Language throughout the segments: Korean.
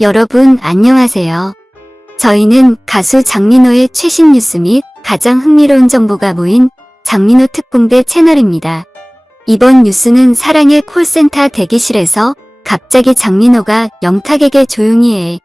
여러분 안녕하세요. 저희는 가수 장민호의 최신 뉴스 및 가장 흥미로운 정보가 모인 장민호 특공대 채널입니다. 이번 뉴스는 사랑의 콜센터 대기실에서 갑자기 장민호가 영탁에게 조용히 해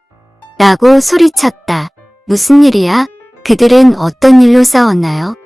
라고 소리쳤다. 무슨 일이야? 그들은 어떤 일로 싸웠나요?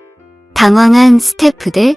당황한 스태프들?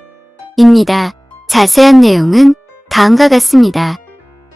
입니다. 자세한 내용은 다음과 같습니다.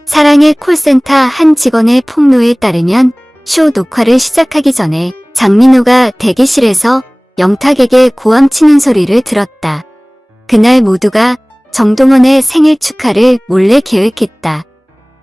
사랑의 콜센터 한 직원의 폭로에 따르면 쇼 녹화를 시작하기 전에 장민호가 대기실에서 영탁에게 고함 치는 소리를 들었다. 그날 모두가 정동원의 생일 축하를 몰래 계획했다.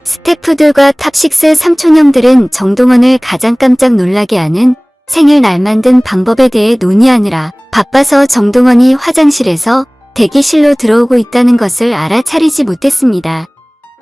스태프들과 탑식스 삼촌형들은 정동원을 가장 깜짝 놀라게 하는 생일 날 만든 방법에 대해 논의하느라 바빠서 정동원이 화장실에서 대기실로 들어오고 있다는 것을 알아차리지 못했습니다.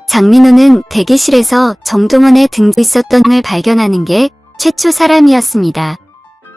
장민호는 대기실에서 정동원의 등도 있었던 걸 발견하는 게 최초 사람이었습니다.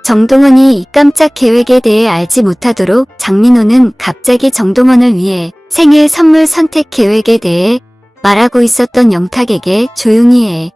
정동원이 이 깜짝 계획에 대해 알지 못하도록 장민호는 갑자기 정동원을 위해 생일 선물 선택 계획에 대해 말하고 있었던 영탁에게 조용히 해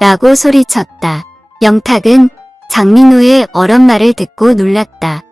라고 소리쳤다. 영탁은 장민호의 어런 말을 듣고 놀랐다.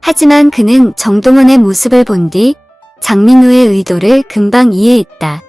하지만 그는 정동원의 모습을 본 뒤 장민호의 의도를 금방 이해했다.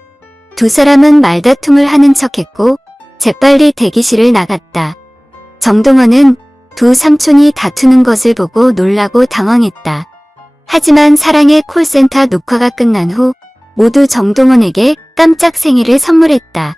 두 사람은 말다툼을 하는 척했고 재빨리 대기실을 나갔다. 정동원은 두 삼촌이 다투는 것을 보고 놀라고 당황했다. 하지만 사랑의 콜센터 녹화가 끝난 후 모두 정동원에게 깜짝 생일을 선물했다.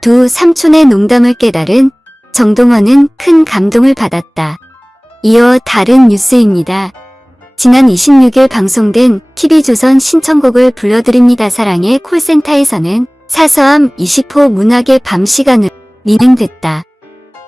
두 삼촌의 농담을 깨달은 정동원은 큰 감동을 받았다. 이어 다른 뉴스입니다. 지난 26일 방송된 TV조선 신청곡을 불러드립니다. 사랑의 콜센터에서는 사서함 20호 문학의 밤 시간을 진행됐다.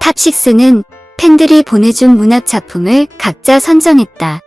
탑6는 팬들이 보내준 문학 작품을 각자 선정했다.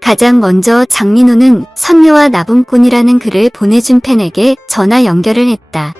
가장 먼저 장민호는 선녀와 나분꾼이라는 글을 보내준 팬에게 전화 연결을 했다.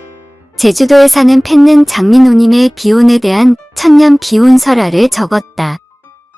제주도에 사는 팬은 장민호님의 비혼에 대한 천년 비혼 설화를 적었다.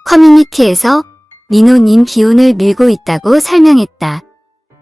커뮤니티에서 민호님 비혼을 밀고 있다고 설명했다.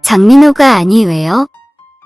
장민호가 아니 왜요?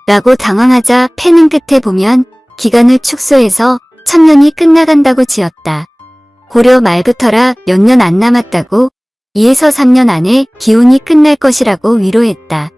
라고 당황하자 팬은 끝에 보면 기간을 축소해서 천년이 끝나간다고 지었다. 고려 말부터라 몇 년 안 남았다고 2에서 3년 안에 기온이 끝날 것이라고 위로했다.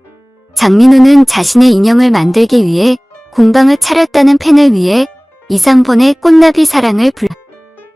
장민호는 자신의 인형을 만들기 위해 공방을 차렸다는 팬을 위해 이상본의 꽃나비 사랑을 불러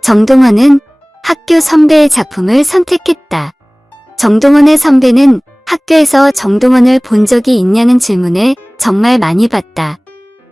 정동원은 학교 선배의 작품을 선택했다. 정동원의 선배는 학교에서 정동원을 본 적이 있냐는 질문에 정말 많이 받다.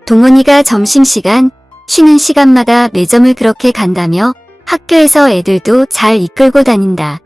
동원이가 점심시간, 쉬는 시간마다 매점을 그렇게 간다며 학교에서 애들도 잘 이끌고 다닌다.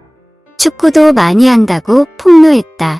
축구도 많이 한다고 폭로했다.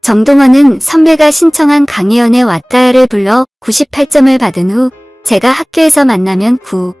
정동원은 선배가 신청한 강혜연의 왔다야를 불러 98점을 받은 후 제가 학교에서 만나면 9.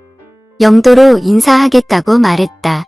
영도로 인사하겠다고 말했다.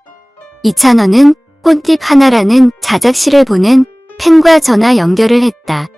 이찬원은 꽃잎 하나라는 자작시를 보낸 팬과 전화 연결을 했다.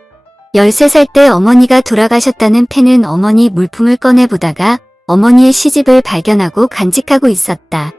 13살 때 어머니가 돌아가셨다는 팬은 어머니 물품을 꺼내보다가 어머니의 시집을 발견하고 간직하고 있었다.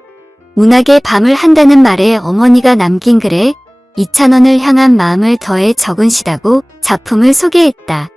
문학의 밤을 한다는 말에 어머니가 남긴 글에 이찬원을 향한 마음을 더해 적은 시다고 작품을 소개했다.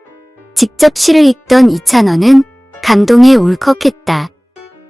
직접 시를 읽던 이찬원은 감동에 울컥했다.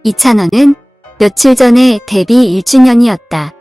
이찬원은 며칠 전에 데뷔 1주년이었다.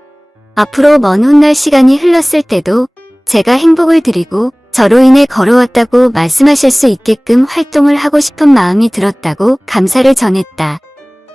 앞으로 먼 훗날 시간이 흘렀을 때도 제가 행복을 드리고 저로 인해 걸어왔다고 말씀하실 수 있게끔 활동을 하고 싶은 마음이 들었다고 감사를 전했다.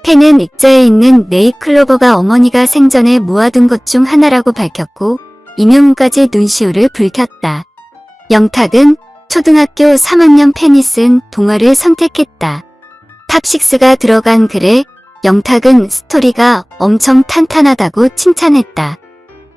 팬은 액자에 있는 네이클로버가 어머니가 생전에 모아둔 것 중 하나라고 밝혔고 임영웅까지 눈시울을 붉혔다. 영탁은 초등학교 3학년 팬이 쓴 동화를 선택했다. 탑6가 들어간 글에 영탁은 스토리가 엄청 탄탄하다고 칭찬했다.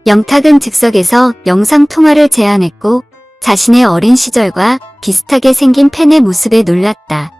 영탁은 즉석에서 영상통화를 제안했고 자신의 어린 시절과 비슷하게 생긴 팬의 모습에 놀랐다.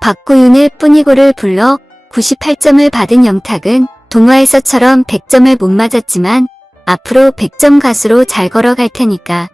박구윤의 뿐이고를 불러 98점을 받은 영탁은 동화에서처럼 100점을 못 맞았지만 앞으로 100점 가수로 잘 걸어갈 테니까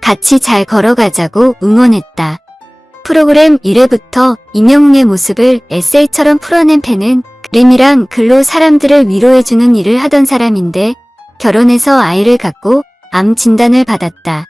같이 잘 걸어가자고 응원했다. 프로그램 1회부터 임영웅의 모습을 에세이처럼 풀어낸 팬은 그림이랑 글로 사람들을 위로해주는 일을 하던 사람인데 결혼해서 아이를 갖고 암 진단을 받았다.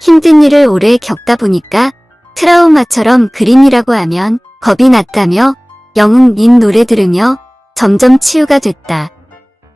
힘든 일을 오래 겪다 보니까 트라우마처럼 그림이라고 하면 겁이 났다며 영웅 님 노래 들으며 점점 치유가 됐다.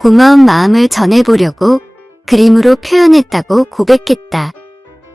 고마운 마음을 전해보려고 그림으로 표현했다고 고백했다.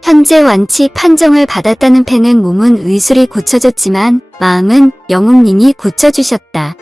현재 완치 판정을 받았다는 팬은 몸은 의술이 고쳐졌지만 마음은 영웅님이 고쳐주셨다.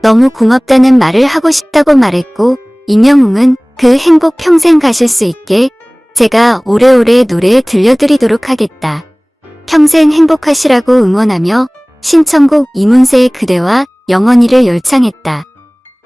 너무 고맙다는 말을 하고 싶다고 말했고 이명웅은 그 행복 평생 가실 수 있게 제가 오래오래 노래 들려드리도록 하겠다. 평생 행복하시라고 응원하며 신청곡 이문세의 그대와 영원히를 열창했다.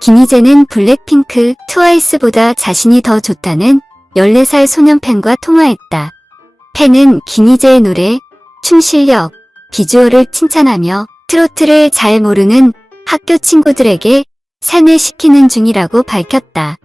김희재는 블랙핑크 트와이스보다 자신이 더 좋다는 14살 소년 팬과 통화했다. 팬은 김희재의 노래, 춤 실력, 비주얼을 칭찬하며 트로트를 잘 모르는 학교 친구들에게 세뇌시키는 중이라고 밝혔다.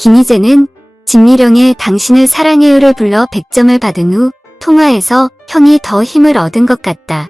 김희재는 진미령의 당신을 사랑해요를 불러 100점을 받은 후 통화에서 형이 더 힘을 얻은 것 같다.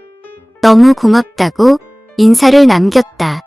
너무 고맙다고 인사를 남겼다.